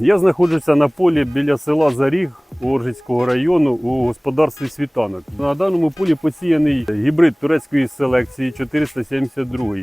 Я знаходжуся на полі біля села Заріг Оржицького району у господарстві Світанок. На даному полі посіяний гібрид турецької селекції 472.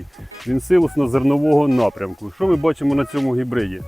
Він силосно-зернового напрямку. Що ми бачимо на цьому гібриді?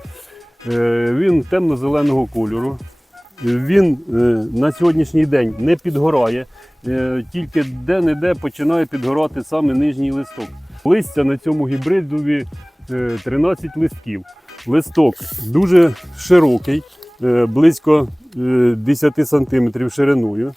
Е, Він темно-зеленого кольору. Він е, на сьогоднішній день не підгорає, е, тільки де-не-де починає підгорати саме нижній листок. Листя на цьому гібридові е, 13 листків. Листок дуже широкий, е, близько е, 10 см шириною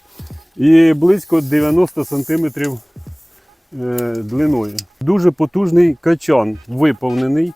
і близько 90 см е, длиною. Дуже потужний качан виповнений.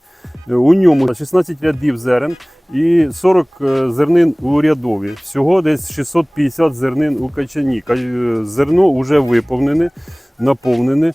Е, У ньому 16 рядів зерен і 40 е, зернин у рядові. Всього десь 650 зернин у качані. Е, Зерно вже виповнене, наповнене.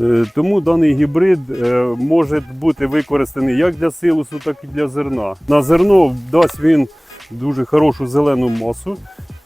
Е, Тому даний гібрид е, може бути використаний як для силосу, так і для зерна. На зерно дасть він дуже хорошу зелену масу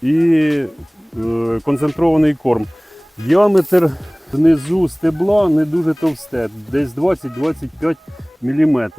і е, концентрований корм. Діаметр внизу стебла не дуже товсте, десь 20-25 мм.